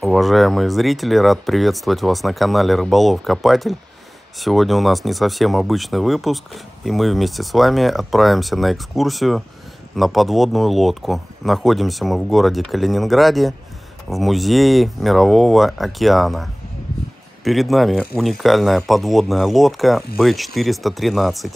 Уважаемые зрители, рад приветствовать вас на канале Рыболов Копатель. Сегодня у нас не совсем обычный выпуск, и мы вместе с вами отправимся на экскурсию на подводную лодку. Находимся мы в городе Калининграде, в музее Мирового океана. Перед нами уникальная подводная лодка B413.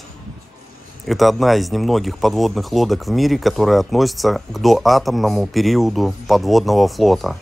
Это одна из немногих подводных лодок в мире, которая относится к доатомному периоду подводного флота –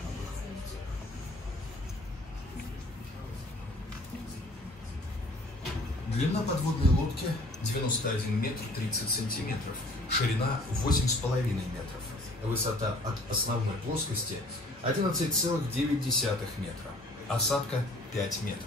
сантиметров, ширина 8,5 метров, высота от основной плоскости 11,9 метра, осадка 5 метров.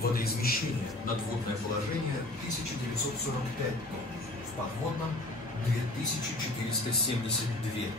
Водоизмещение, надводное положение 1945 тонн, в подводном 2472 тонны.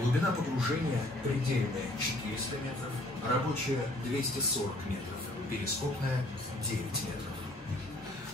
Глубина погружения предельная 400 метров, рабочая 240 метров. Перископная 9 метров.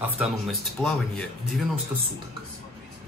Автономность плавания 90 суток.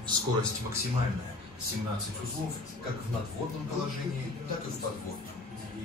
Скорость максимальная 17 узлов как в надводном положении, так и в подводном.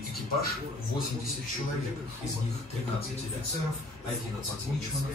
Экипаж 80 человек, из них 13 офицеров, 11 мичманов,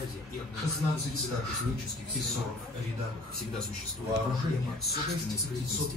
16 старших и 40 рядовых. Всегда существует вооружение, собственность 500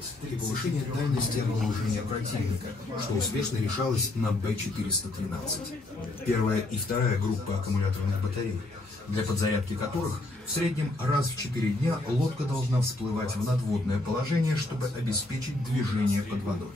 и дальности обнаружения противника, что успешно решалось на Б-413. Первая и вторая группа аккумуляторных батарей, для подзарядки которых в среднем раз в 4 дня лодка должна всплывать в надводное положение, чтобы обеспечить движение под водой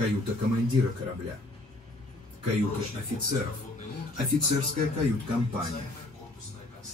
каюта командира корабля, каюта офицеров, офицерская кают-компания.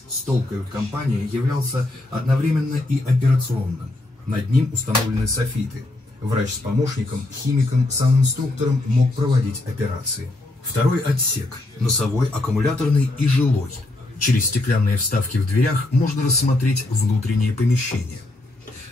Стол кают-компании являлся одновременно и операционным. Над ним установлены софиты. Врач с помощником, химиком, инструктором мог проводить операции. Второй отсек – носовой, аккумуляторный и жилой. Через стеклянные вставки в дверях можно рассмотреть внутренние помещения.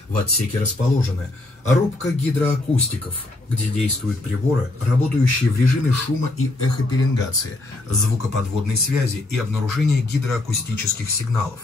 В отсеке расположены рубка гидроакустиков, где действуют приборы, работающие в режиме шума и эхопеленгации, звукоподводной связи и обнаружения гидроакустических сигналов.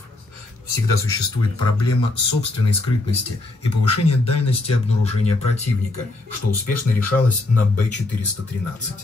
Всегда существует проблема собственной скрытности и повышения дальности обнаружения противника, что успешно решалось на Б-413.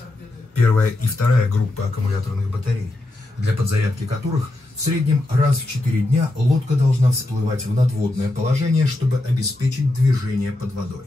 Первая и вторая группы аккумуляторных батарей, для подзарядки которых в среднем раз в 4 дня лодка должна всплывать в надводное положение, чтобы обеспечить движение под водой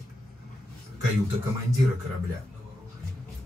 каюта командира корабля,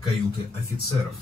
каюты офицеров,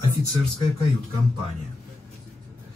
офицерская кают-компания.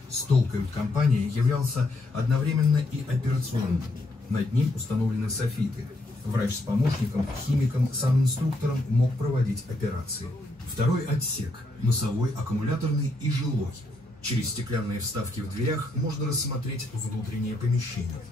Стол кают-компании являлся одновременно и операционным. Над ним установлены софиты. Врач с помощником, химиком, сам инструктором мог проводить операции. Второй отсек – носовой, аккумуляторный и жилой. Через стеклянные вставки в дверях можно рассмотреть внутреннее помещение.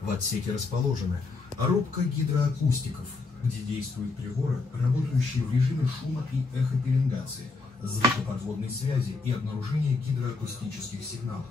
В отсеке расположены рубка гидроакустиков – где действуют приборы, работающие в режиме шума и эхопеленгации, звукоподводной связи и обнаружения гидроакустических сигналов.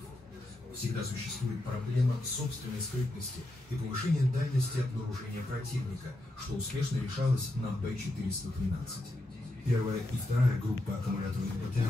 Всегда существует проблема собственной скрытности и повышения дальности обнаружения противника, что успешно решалось на Б-413. Первая и вторая группа аккумуляторных батарей,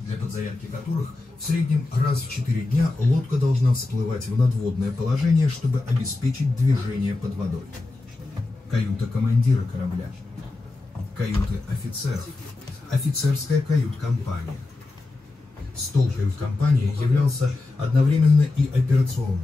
для подзарядки которых в среднем раз в 4 дня лодка должна всплывать в надводное положение, чтобы обеспечить движение под водой каюта командира корабля, каюты офицеров, офицерская кают-компания. Стол кают-компании являлся одновременно и операционным.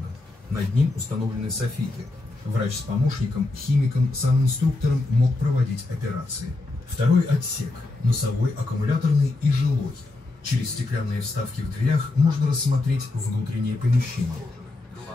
Над ним установлены софиты. Врач с помощником, химиком, сам инструктором мог проводить операции. Второй отсек – носовой, аккумуляторный и жилой. Через стеклянные вставки в дверях можно рассмотреть внутреннее помещение.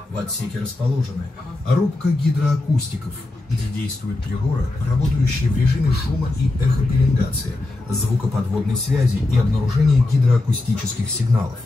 В отсеке расположены рубка гидроакустиков, где действуют приборы, работающие в режиме шума и эхопеленгации, звукоподводной связи и обнаружения гидроакустических сигналов.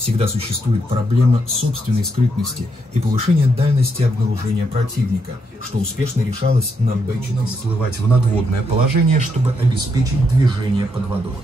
Всегда существует проблема собственной скрытности и повышения дальности обнаружения противника, что успешно решалось на Бэчином всплывать в надводное положение, чтобы обеспечить движение под водой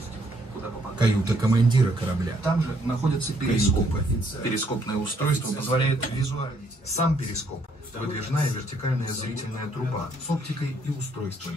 каюта командира корабля. Там же находятся перископы. Перископное устройство позволяет визуалить сам перископ, выдвижная вертикальная зрительная труба с оптикой и устройством,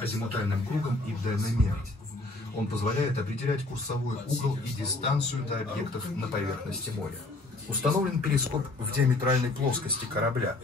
азимутальным кругом и дальномером. Он позволяет определять курсовой угол и дистанцию до объектов на поверхности моря. Установлен перископ в диаметральной плоскости корабля,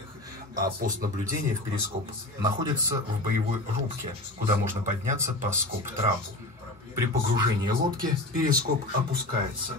а пост наблюдения в перископ находится в боевой рубке, куда можно подняться по скоб-трапу. При погружении лодки перископ опускается.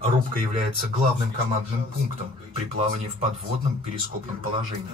Рубка является главным командным пунктом при плавании в подводном перископном положении.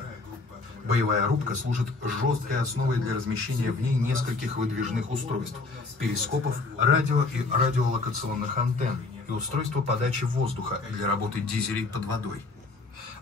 Боевая рубка служит жесткой основой для размещения в ней нескольких выдвижных устройств, перископов, радио и радиолокационных антенн и устройства подачи воздуха для работы дизелей под водой.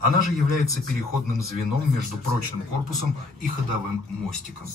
Она же является переходным звеном между прочным корпусом и ходовым мостиком.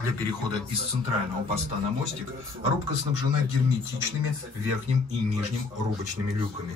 Для перехода из центрального поста на мостик рубка снабжена герметичными верхним и нижним рубочными люками.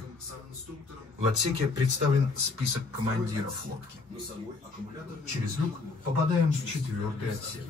В отсеке представлен список командиров лодки. Через люк попадаем в четвертый отсек.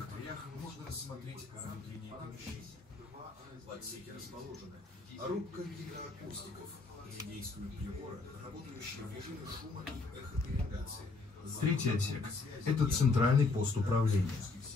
Третий отсек – это центральный пост управления.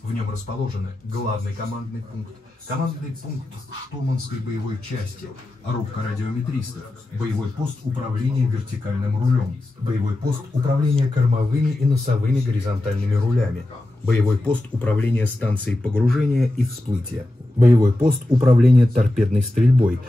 В нем расположены главный командный пункт, командный пункт штурманской боевой части, рубка радиометристов, боевой пост управления вертикальным рулем, боевой пост управления кормовыми и носовыми горизонтальными рулями, боевой пост управления станцией погружения и всплытия, боевой пост управления торпедной стрельбой,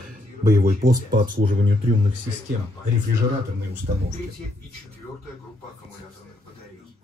боевой пост по обслуживанию трюмных систем, рефрижераторные установки.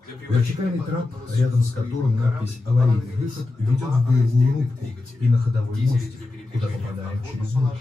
Вертикальный трап, рядом с которым надпись «Аварийный выход» ведет в боевую рубку и на ходовой мостик, куда попадаем через люк.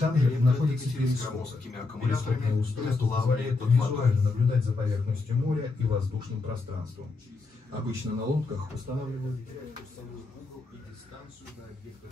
Там же находится перископ. Перископное устройство позволяет визуально наблюдать за поверхностью моря и воздушным пространством. Обычно на лодках устанавливают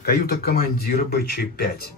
Каюта командира БЧ-5.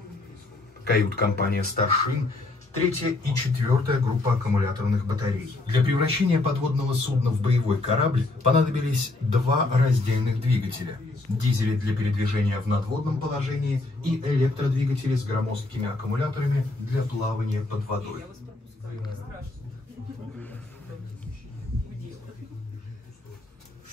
Кают-компания «Старшин» третья и четвертая группа аккумуляторных батарей. Для превращения подводного судна в боевой корабль понадобились два раздельных двигателя. Дизели для передвижения в надводном положении и электродвигатели с громоздкими аккумуляторами для плавания под водой.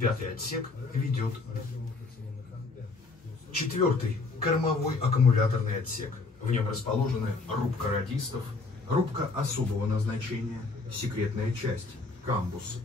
Пятый отсек ведет четвертый кормовой аккумуляторный отсек. В нем расположены рубка радистов, рубка особого назначения, секретная часть, камбус.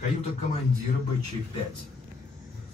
Каюта командира БЧ-5.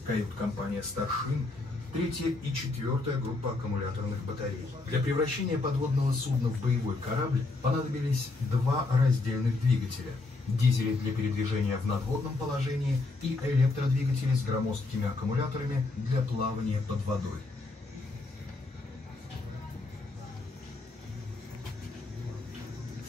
Кают-компания «Старшин», третья и четвертая группа аккумуляторных батарей. Для превращения подводного судна в боевой корабль понадобились два раздельных двигателя – дизели для передвижения в надводном положении и электродвигатели с громоздкими аккумуляторами для плавания под водой.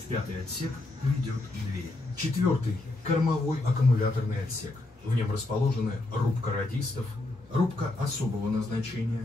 В пятый отсек ведет дверь. Четвертый – кормовой аккумуляторный отсек. В нем расположены рубка радистов, рубка особого назначения.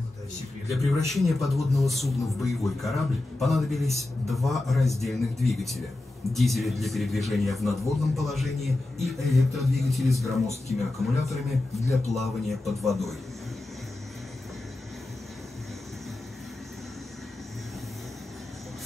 Для превращения подводного судна в боевой корабль понадобились два раздельных двигателя – дизели для передвижения в надводном положении и электродвигатели с громоздкими аккумуляторами для плавания под водой.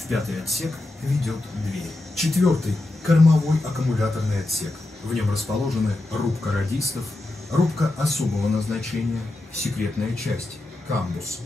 В пятый отсек ведет дверь. Четвертый – кормовой аккумуляторный отсек. В нем расположены рубка радистов, рубка особого назначения, секретная часть, камбус.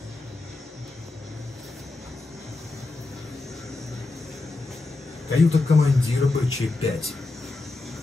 Каюта командира БЧ-5.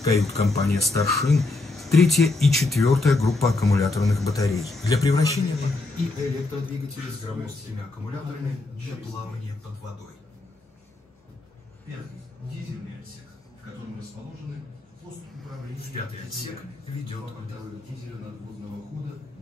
Кают-компания «Старшин», третья и четвертая группа аккумуляторных батарей. Для превращения и электродвигатели с громоздкими аккумуляторами для плавания под водой. Пятый. Дизельный отсек, в котором расположены пост управления. В пятый отсек ведет.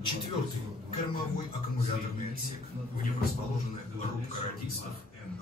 Четвертый. Кормовой аккумуляторный отсек. В нем расположены рубка радистов,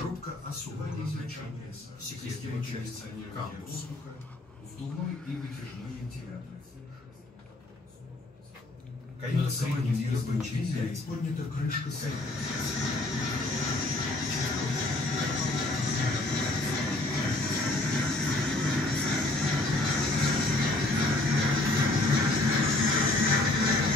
Рубка особого назначения, секретная часть кампус, вдувной и вытяжной вентилятор. Каюта командира БЧ поднята крышка каюты.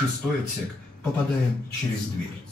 Шестой отсек попадаем через дверь.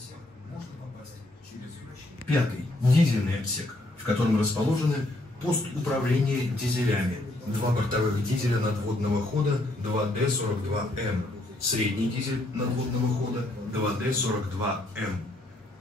Пятый – дизельный отсек, в котором расположены пост управления дизелями, Два бортовых дизеля надводного хода 2D42М. Средний дизель надводного хода 2D42М.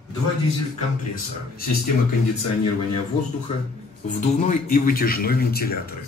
Два дизель-компрессора. Системы кондиционирования воздуха, вдувной и вытяжной вентиляторы.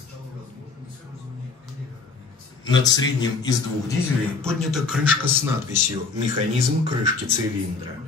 Над средним из двух дизелей поднята крышка с надписью «Механизм крышки цилиндра».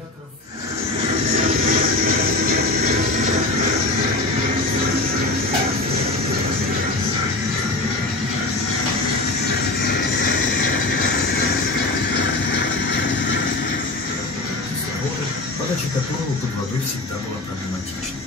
подача которого под водой всегда была проблематичной.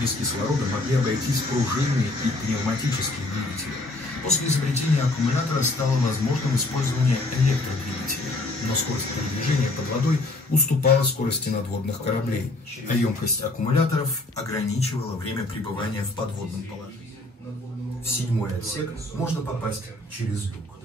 Без кислорода могли обойтись пружинные и пневматические двигатели. После изобретения аккумулятора стало возможным использование электродвигателей, но скорость передвижения под водой уступала скорости надводных кораблей, а емкость аккумуляторов ограничивала время пребывания в подводном положении. В седьмой отсек можно попасть через люк.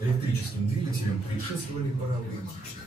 Электрическим двигателям предшествовали паровые машины.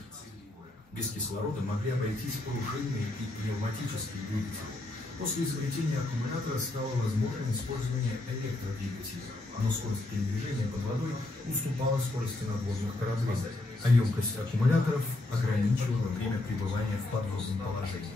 Без кислорода могли обойтись пружинные и пневматические двигатели. После изобретения аккумулятора стало возможным использование электродвигателей, но скорость передвижения под водой уступала скорости надводных кораблей, а емкость аккумуляторов ограничивала время пребывания в подводном положении.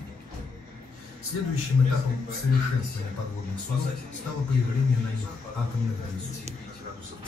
Следующим этапом совершенствования подводных судов стало появление на них атомных двигателей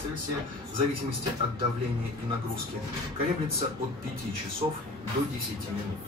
Цельсия в зависимости от давления и нагрузки колеблется от 5 часов до 10 минут.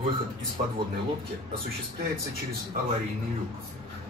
Выход из подводной лодки осуществляется через аварийный люк.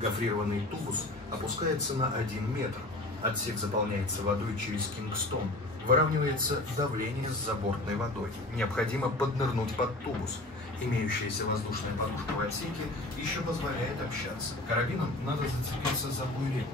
Гофрированный тубус опускается на 1 метр. Отсек заполняется водой через Кингстон. Выравнивается давление с забортной водой. Необходимо поднырнуть под тубус. Имеющаяся воздушная подушка в отсеке еще позволяет общаться. Карабином надо зацепиться за буйлет,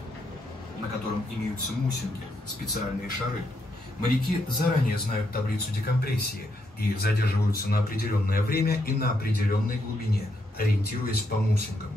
на котором имеются мусинки, специальные шары. Моряки заранее знают таблицу декомпрессии и задерживаются на определенное время и на определенной глубине, ориентируясь по мусингам.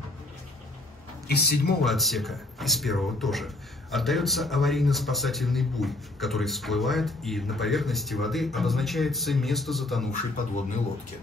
Из седьмого отсека, из первого тоже, отдается аварийно-спасательный буй, который всплывает и на поверхности воды обозначается место затонувшей подводной лодки.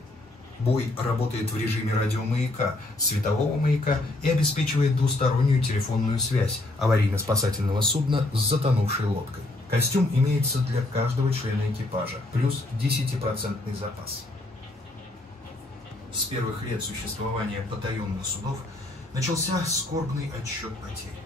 Бой работает в режиме радиомаяка, светового маяка и обеспечивает двустороннюю телефонную связь аварийно-спасательного судна с затонувшей лодкой. Костюм имеется для каждого члена экипажа, плюс 10% запас. С первых лет существования батальонных судов начался скорбный отсчет потерь.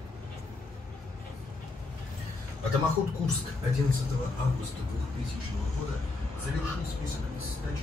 Атомоход Курск 11 августа 2000 года завершил список из 114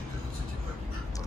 погибших места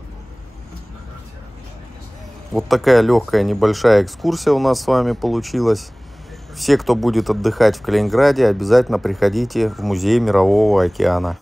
Вот такая легкая небольшая экскурсия у нас с вами получилась. Все, кто будет отдыхать в Калининграде, обязательно приходите в музей Мирового океана.